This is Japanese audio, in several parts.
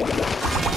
あ!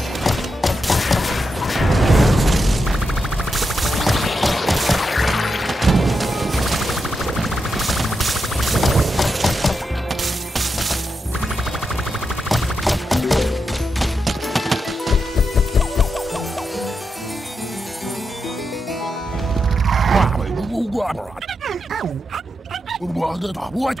What?